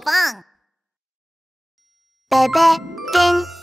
빵! 베베 띵!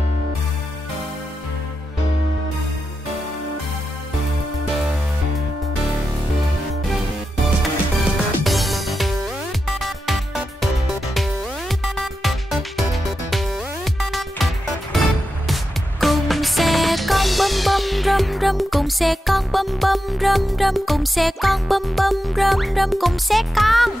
râm râm cùng xe con bấm bấm râm râm cùng xe con bấm bấm râm râm cùng xe con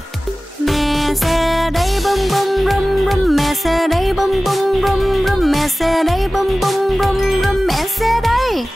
mẹ xe đây bum bum râm râm mẹ xe đây bum bum râm râm mẹ xe đây bum bum râm râm mẹ xe đây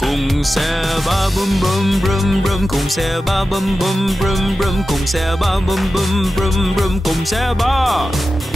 cùng xe ba bum bum brum brum cùng xe ba bum bum brum brum cùng xe ba bum bum brum brum cùng xe ba.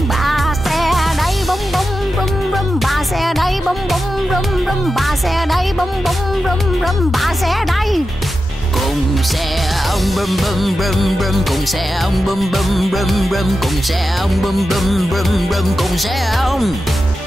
Ba xe đây bum bum brum brum ba xe đây bum bum brum brum ba xe đây bum bum brum brum ba xe đây cùng xe ông bum bum brum brum cùng xe ông bum bum brum brum cùng xe ông bum bum brum brum cùng xe ông.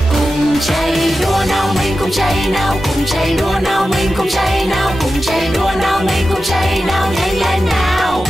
Cùng chạy đua nào mình cùng chạy nào cùng chạy đua nào mình cùng chạy nào cùng chạy đua nào mình cùng chạy nào nhanh lên nào.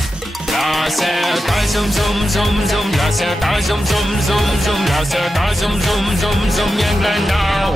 Là xe tải zoom zoom zoom zoom là xe tải zoom zoom zoom zoom là xe tải zoom zoom zoom zoom nhanh lên nào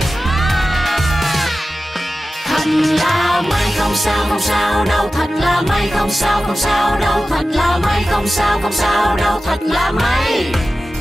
thật là may không sao không sao đâu. Thật là may không sao không sao đâu. Thật là may không sao không sao đâu. Thật là may.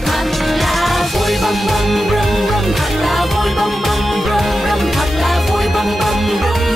Thật là vui bum bum rum rum thật là vui bum bum rum rum thật là vui bum bum rum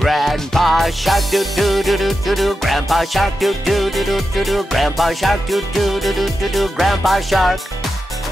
Grandpa shark do do do do do do Grandpa shark do do do do do do Grandpa shark do do do do do do Grandpa shark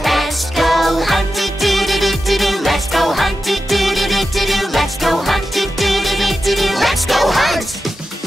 Let's go hunt do do do do do Let's go hunt do do do do do Let's go hunt do do do do do do Let's go hunt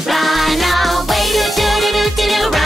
Run away do do do do do do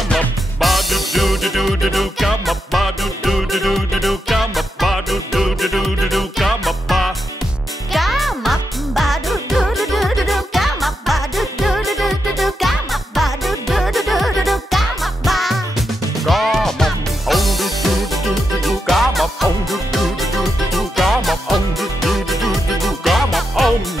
Cá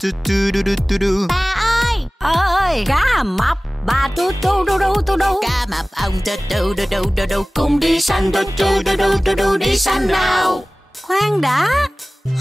tu tu tu tu tu tu Bà ơi ơi cá mập bà tu tu tu tu tu tu cá mập ông tu tu tu tu tu tu cùng đi săn tu tu tu tu tu tu đi săn nào khoan đã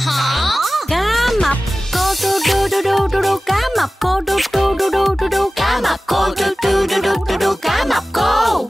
Hả cá mập cô tu tu tu tu tu tu cá mập cô tu tu tu tu tu tu cá mập cô tu tu tu tu tu tu cá mập cô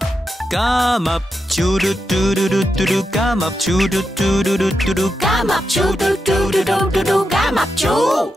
cá mập chu du du du du du du cá mập chu du du du du du du cá mập chú tu tu tu tu tu tu cá mập chú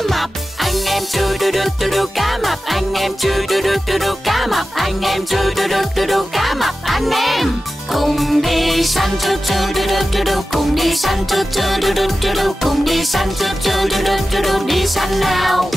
cá mập anh em chu du du du du cá mập anh em chu du du du du cá mập anh em chu du du du du cá mập anh em cùng đi săn chu chu du du du du cùng đi săn chu chu du du du du cùng đi săn chu chu du du du du đi săn nào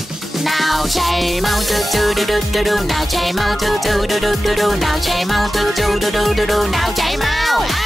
nào chạy mau tu tu du du du du nào chạy mau tu tu du du du du nào chạy mau tu tu du du du du nào chạy mau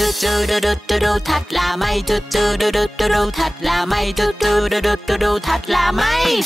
là may tu tu tu tu tu thật là may. Tu tu tu tu tu tu thật là may. Tu tu tu tu tu tu thật là may.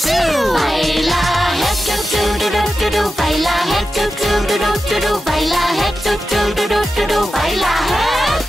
Vậy là hết tu tu tu tu tu tu vậy là hết tu tu tu tu tu tu vậy là hết tu tu tu tu tu tu vậy là hết.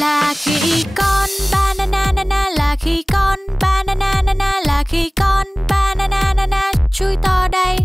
Là khi con banana nana là khi con banana nana là khi con banana nana. Chui to đây.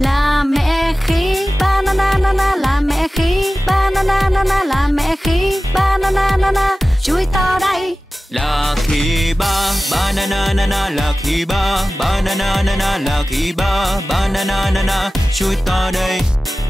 Là mẹ khí banana nana là mẹ khí banana nana là mẹ khí banana nana. Chui to đây. Là khi ba banana nana là khi ba banana nana là khi ba banana nana. Chui to đây.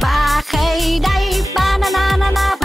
Bà khi đây banana nana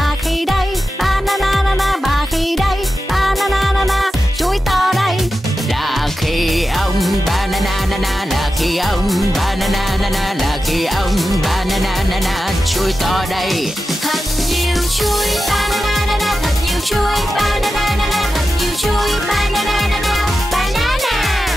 ông. Banana na là khi ông. Banana na chui to đây. Thật nhiều chui, banana na thật nhiều chui. Banana na thật nhiều chui. Banana na banana.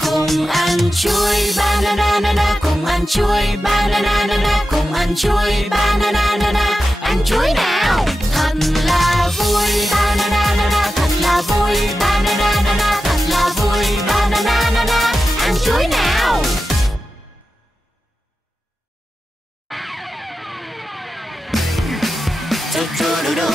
Cùng ăn chuối banana na cùng ăn chuối banana na cùng ăn chuối banana na ăn chuối nào. Thật là vui, banana na thật là vui. Banana nana thật na na na ăn chuối nào?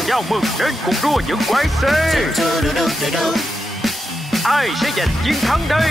Chào mừng đến cuộc đua những quái xế. Ai sẽ giành chiến thắng đây?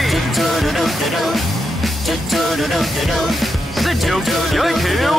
Xin được giới thiệu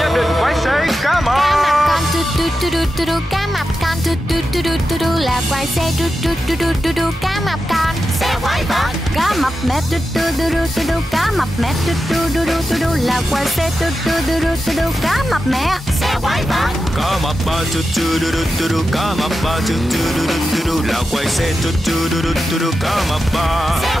Gia đình quái xế cá mập con tu tu tu tu tu tu cá mập con tu tu tu tu tu tu là quái xe tu tu tu tu tu tu cá mập con xe quái vật cá mập mẹ tu tu tu tu tu tu cá mập mẹ tu tu tu tu tu tu là quái xe tu tu tu tu tu tu cá mập mẹ xe quái vật cá mập ba tu tu du du du du cá mập ba tu tu du du du du là quay xe tu tu du du du du cá mập ba xe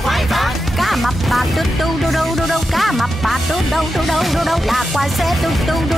quái vật cá mập bà tu tu tu tu tu tu cá mập bà tu tu tu tu tu tu là quái xe tu tu tu tu tu tu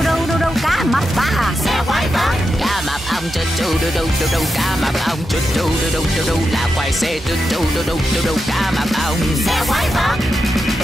đu đu đu đu cá mập ông chu chu đu đu đu đu là quay xe tu tu đu đu đu đu cá mập ông xe quái vật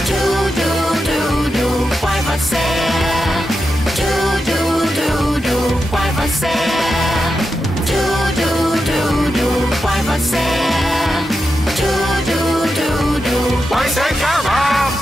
chu du du du quái vật xe chu du du du quái vật xe chu du du du quái vật xe chu du du du Quái xe cá mập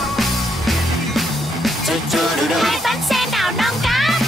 chu chu du du hai bánh xe nào non cá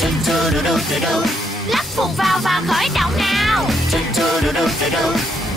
chu chu du du du du lắp vào và khởi động nào.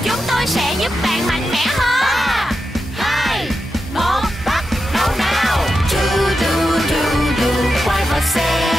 Chúng tôi sẽ giúp bạn mạnh mẽ hơn. Ba hai, một, bắt đầu nào. Chu du du du quay vào xe.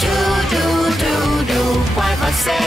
Chu du du du quay vào xe.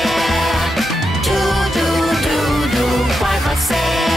Chu du du du quay vào xe.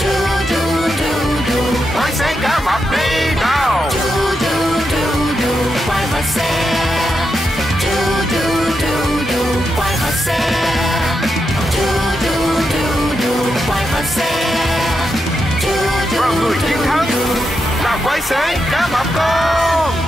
Chu du du du quay xe cá mập đi nào chu du du du quay vào xe. Xe. Và người chiến thắng là quái xe cá mập con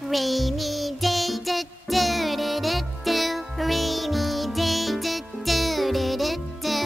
Rainy day, do do do do do. Rainy day, do do do do do.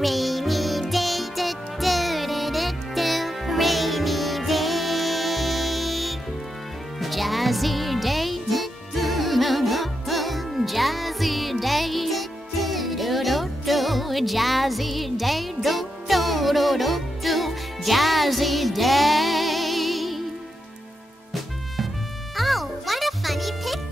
Rainy day, do do do do do. Rainy day. Jazzy day, jazzy day, do do do, jazzy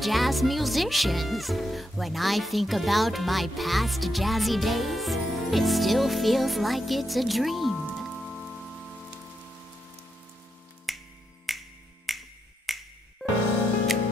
jazz musicians. When I think about my past jazzy days, it still feels like it's a dream.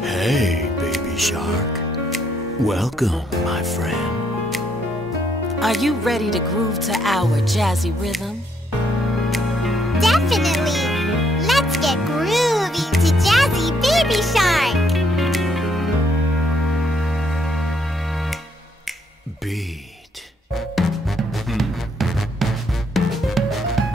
Hey, baby shark. Welcome, my friend. Are you ready to groove to our jazzy rhythm?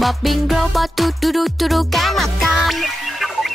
Tu biển robot tu tu du tu du cá mập con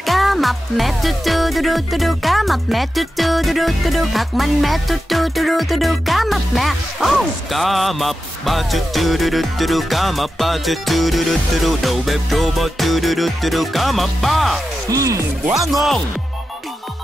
cá mập mẹ tu tu tu du tu du cá mập mẹ tu tu tu du tu du thật mạnh mẹ tu tu tu du tu du cá mập mẹ oh. Cá mập ba tu tu du du tu du cá mập ba tu tu du du tu du đầu bếp robot tu du du tu du cá mập ba Ừm, quá ngon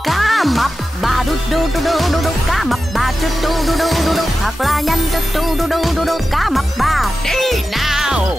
cá mập ba đu đu đu đu đu đu cá mập ba tu tu đu đu đu đu thật là nhanh tu tu đu đu đu đu cá mập ba Đi nào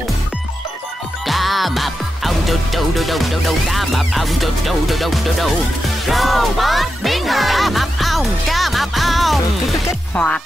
Cá mập. Ông tu tu đu đu đu đu Cá mập. Ông tu tu đu đu đu đu. Robot biến hình. Cá mập ông Cá mập ông. Kích hoạt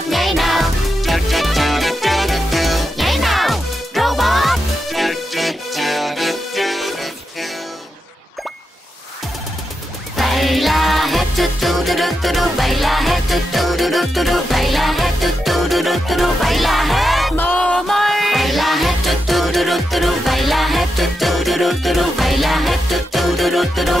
tu tu vậy là hết tu tu tu tu tu tu vậy là hết mồ mây. Vậy là hết tu tu tu tu tu tu vậy là hết tu tu tu tu tu tu vậy là hết tu tu tu tu tu tu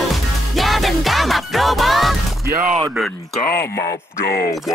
gia đình cá mập robot. Gia đình cá mập robot.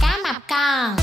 Cá mập con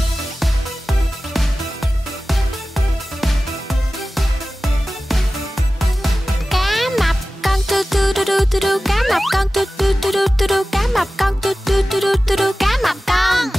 tu cá mập con tu tu tu tu tu tu cá mập con tu tu tu tu tu tu cá mập con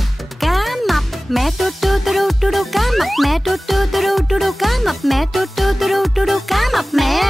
cá mập mẹ tu tu tu du tu du cá mập mẹ tu tu tu du tu du cá mập mẹ tu tu tu du tu du cá mập mẹ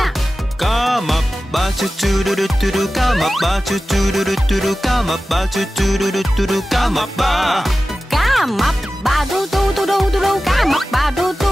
Cá mập ba tu tu du du tu du cá mập ba tu tu du du tu du cá mập ba tu tu du du tu du cá mập ba cá mập ba tu tu tu du tu du cá mập ba tu du tu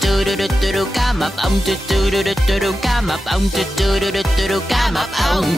tu tu đu tu đu cá mập ông tu tu đu đu tu đu cá mập ông tu tu đu đu tu đu cá mập ông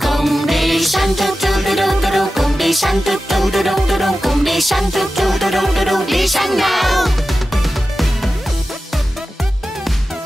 cùng đi săn tu tu tu tu tu tu cùng đi săn tu tu tu tu tu tu cùng đi săn tu tu tu tu tu tu đi săn nào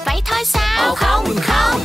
vậy thôi sao ồ không không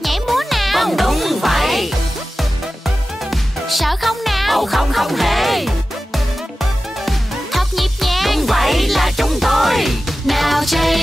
nhảy múa nào vâng đúng vậy sợ không nào ồ không không hề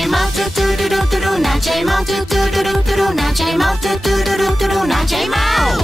chạy mau tu tu tu tu tu tu nào chạy mau tu tu tu tu tu tu nào chạy mau tu tu tu tu tu tu nào chạy mau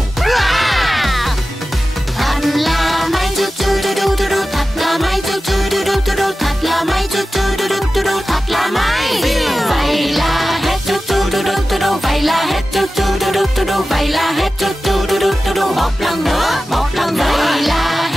thật là may tu tu tu tu tu tu thật là may tu tu tu tu tu tu thật là may tu tu tu tu tu tu thật là may vậy là hết tu tu tu tu tu tu vậy là hết tu tu tu tu tu tu vậy là hết tu tu tu tu tu tu một lần nữa một lần nữa vậy là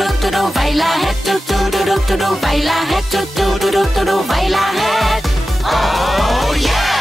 đu tu tu tu tu vậy là hết tu tu tu tu tu tu vậy là hết tu tu tu tu tu tu vậy là hết oh yeah.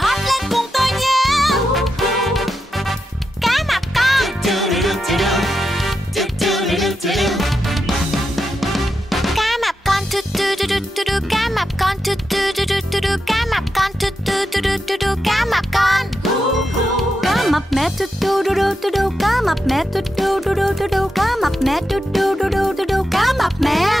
Mẹ tu tu đu đu tu đu cá mập mẹ tu tu đu đu tu đu cá mập mẹ tu tu đu đu tu đu cá mập mẹ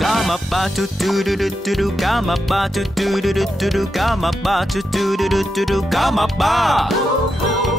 cá mập ba tu tu du du du du cá mập ba tu tu du du du du cá mập ba tu tu du du du du cá mập ba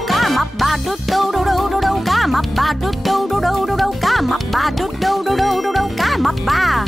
cá mập bà đu đu đu đu đu đu cá mập bà đu đu đu đu đu đu cá mập bà đu đu đu đu đu đu cá mập bà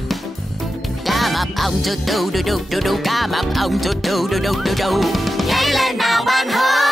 cá mập ông tu tu du du du du cá mập ông tu tu du du du du nhảy lên nào bạn ơi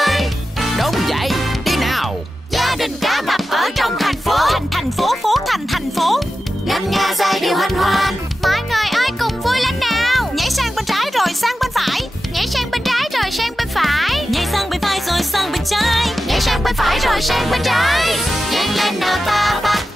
đúng vậy. Đi nào. Gia đình cá mập ở trong thành phố. Thành thành phố phố thành thành phố. Ngân nga giai điệu hân hoan Mọi người ơi cùng vui lên nào. Nhảy sang bên trái rồi sang bên phải. Nhảy sang bên trái rồi sang bên phải. Nhảy sang bên phải rồi sang bên trái. Nhảy sang bên phải rồi sang bên trái. Nhanh lên nào ta bắt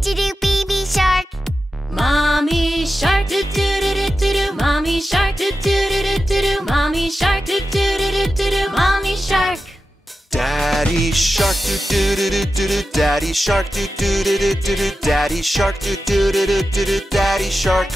do do baby shark Mommy shark do do do do do do Mommy shark do do do do do do Mommy shark do do do do do do Mommy shark Daddy shark do do do do do do Daddy shark do do do do do do Daddy shark do do do do do do Daddy shark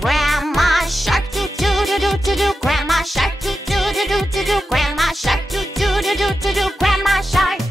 Grandma shark do do do do do do Grandma shark do do do do do do Grandma shark do do do do do do Grandma shark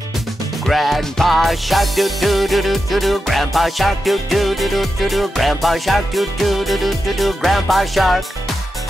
Grandpa shark do do do do do do Grandpa shark do do do do do do Grandpa shark do do do do do do Grandpa shark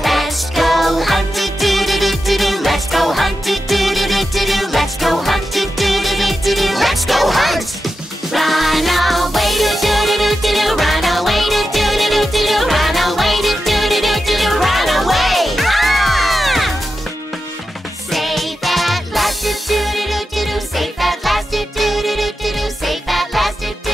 Let's go hunt do do do do do Let's go hunt do do do do do Let's go hunt do do do do do Let's go hunt Run away do do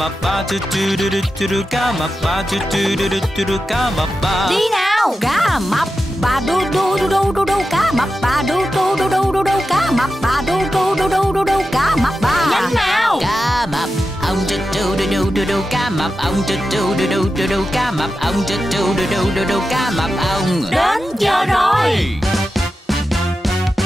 ba tu tu du du du du cá mập ba tu tu du du du du cá mập ba đi nào cá mập bà đu đu đu đu đu đu cá mập bà đu đu đu đu đu đu cá mập bà đu đu đu đu đu đu cá mập bà Nhanh nào cá mập ông tu tu du du du du cá mập ông tu tu du du du du cá mập ông tu tu du du du du cá mập ông Đến giờ rồi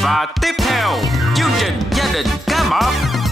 và tiếp theo chương trình gia đình cá mập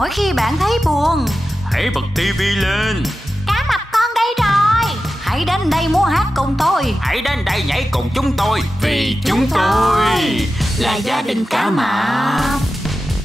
mỗi khi bạn thấy buồn. Hãy bật tivi lên. Cá mập con đây rồi. Hãy đến đây múa hát cùng tôi. Hãy đến đây nhảy cùng chúng tôi. Vì chúng tôi là gia đình cá mập.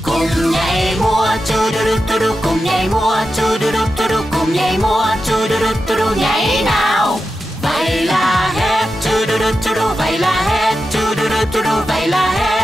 Cùng nhảy múa chu du du du du cùng nhảy múa chu du du du du cùng nhảy múa chu du du du du nhảy nào. Vậy là hết chu du du du du vậy là hết chu du du du du vậy là hết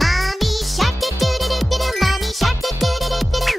mommy shark do do do do do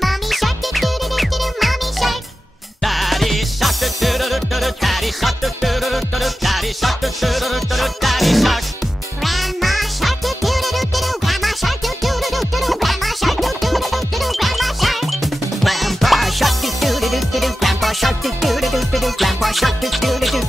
mommy shark do do do do do mommy shark Daddy shark do do do do do Daddy shark. Do do do do do Daddy shark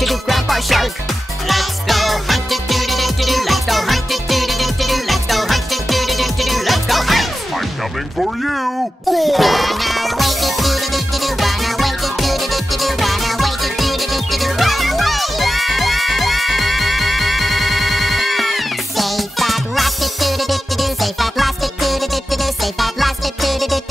do do do do Grandpa shark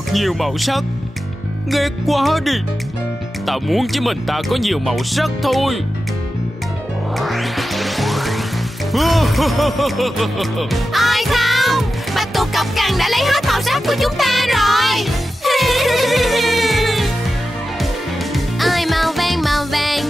thật nhiều màu sắc. Ghét quá đi. Ta muốn chỉ mình ta có nhiều màu sắc thôi. Ôi không Bạch tuộc cọc cằn đã lấy hết màu sắc của chúng ta rồi. Ôi màu vàng màu vàng.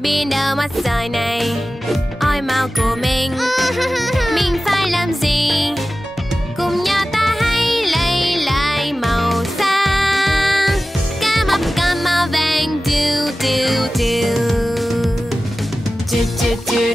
Biển đâu mất rồi này. Ôi màu của mình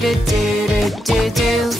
do do do do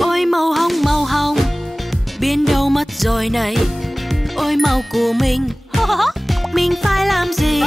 Ôi màu hồng màu hồng Biến đâu mất rồi này Ôi màu của mình. Mình phải làm gì?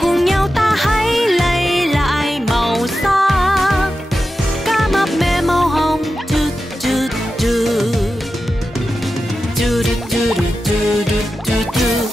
Cùng nhau ta hãy lấy lại màu sắc Cá mập mẹ màu hồng Du du du Du du du du du du du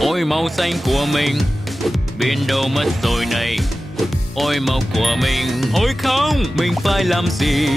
Ôi màu xanh của mình. Biến đâu mất rồi này Ôi màu của mình. Ôi không? Mình phải làm gì?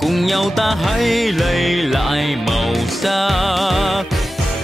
Cùng nhau ta hãy lấy lại màu sắc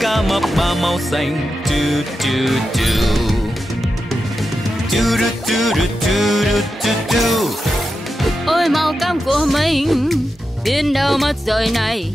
Cá mập ba màu xanh. Tu tu tu Tu tu tu tu tu tu tu Ôi màu cam của mình. Biến đâu mất rồi này.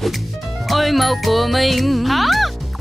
Ôi màu của mình. Hả?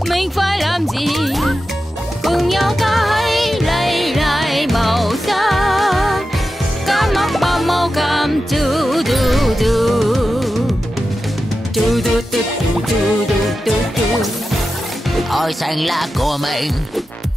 Mình phải làm gì? Cùng nhau ta hãy Ôi xanh lá của mình.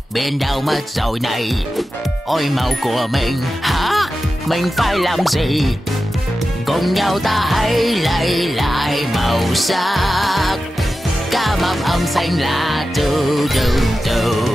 Bên đâu mất rồi này? Ôi màu của mình. Hả? Mình phải làm gì? Cùng nhau ta hãy lấy lại màu sắc. Cá mập âm xanh lá tu tu tu.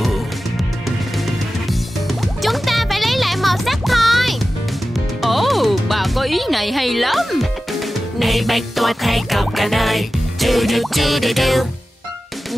Chúng ta phải lấy lại màu sắc thôi. Ồ, bà có ý này hay lắm. Này bạch tuộc hay cọc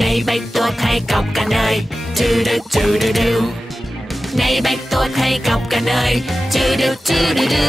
ในใบตัวใครกับกันเลยจูดูจูดูดูในใบตัวใครกับกันเลยจูดูจูดูดู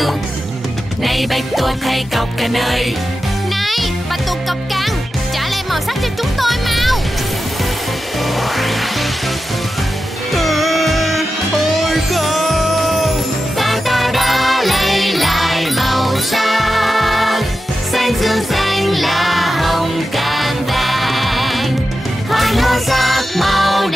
ในใบตัวใครกับกันเลย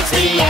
It's the end.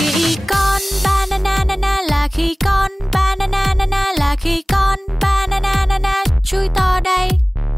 khi con banana na na là khi con banana na na là khi con banana na na chui to đây.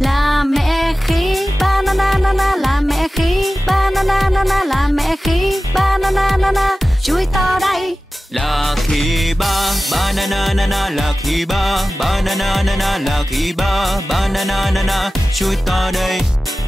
Là mẹ khí banana na na là mẹ khí banana na na là mẹ khí banana na na chui to đây. Là khi ba banana na na là khi ba banana na na là khi ba banana na na chui to đây.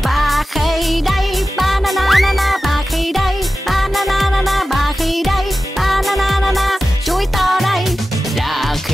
Ba khi đây banana na na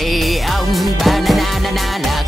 khi ông banana na na là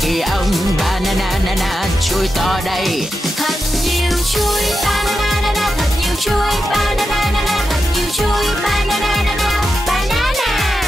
khi ông banana na na chui to đây thật nhiều chui banana na na thật nhiều chui banana na na thật nhiều chui banana na na banana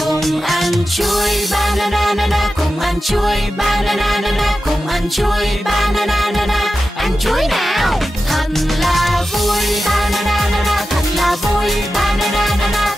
cùng ăn chui banana na na cùng ăn chui banana na na cùng ăn chui banana na na ăn chuối nào thật là vui banana na là vui banana na na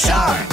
sure.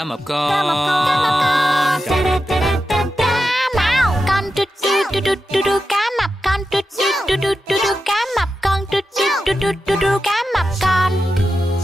Cá mập con Cá mập con đu đu đu đu đu đu cá mập con đu đu đu đu đu đu cá mập con đu đu đu đu đu đu cá mập con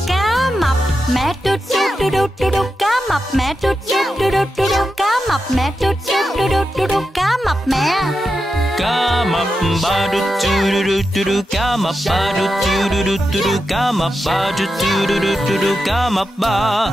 Cá mập mẹ đu đu đu đu đu đu. Cá mập mẹ đu đu đu đu đu đu. Cá mập mẹ đu đu đu đu đu đu. Cá mập mẹ. cá mập ba đu du đu đu đu đu cá mập ba đu du đu đu đu đu cá mập ba đu du đu đu đu đu cá mập ba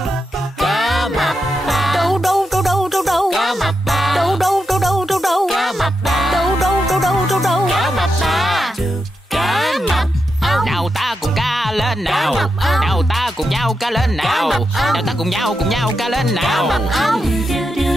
lên nào nào ta cùng nhau cùng nhau ca lên nào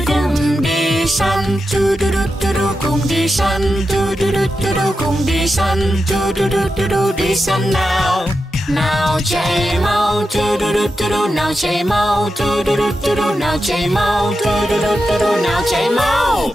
Cùng đi săn du du du du du cùng đi săn du du du du du cùng đi săn du du du du du đi săn nào nào chạy mau du du du du du nào chạy mau du du du du du nào chạy mau du du du du du nào chạy mau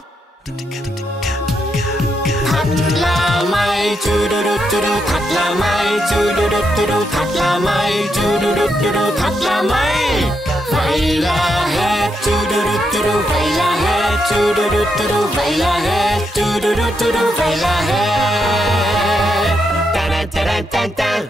may du du du du du thật là may. Du du du du du thật là may. Du du du du du thật là may. Vậy là hết. Du du du du du vậy là hết. Du du du du du vậy là hết. Du du du du du vậy là hết. Ta da ta da ta ta